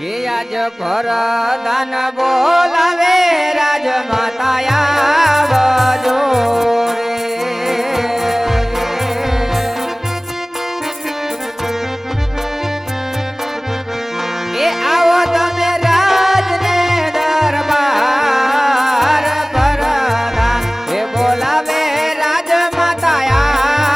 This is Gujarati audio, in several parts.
એ આજ પરદાન બોલાવે રાજ માતા આવજો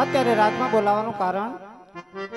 અત્યારે રાતમાં બોલાવવાનું કારણ?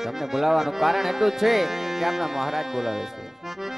તમને બોલાવવાનું કારણ એટલું છે કે આપણા મહારાજ બોલાવે છે.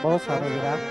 બહુ સારું વિરાટ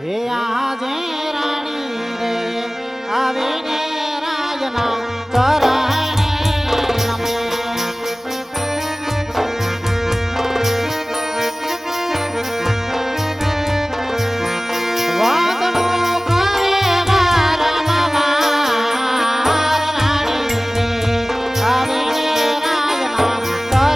હે આજે રાણી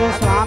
Goswami.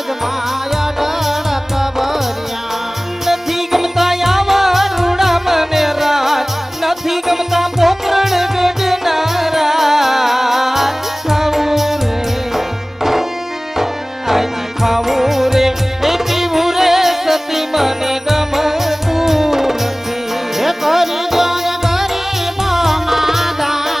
ખાવું રે એ પીવું રે સતી મને ગમતું નથી. એ કરી જોને ભરી મોમાદાન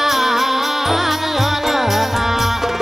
યોના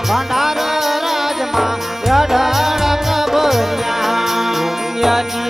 ભંડાર રાજમાં યઢળક બોલ્યા દુનિયાની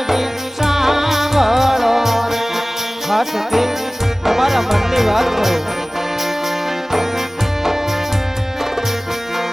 હસતી સાંભળો રે હસતી તમારા મનની વાત કરો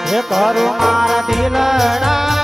હે કરો મારા દિલડા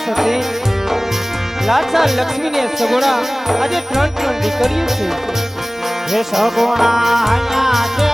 લાશ હશે લાસા લક્ષ્મીને સગોડા આજે ત્રણ ત્રણ દીકરીઓ છે. હે સગોડા અહીંયા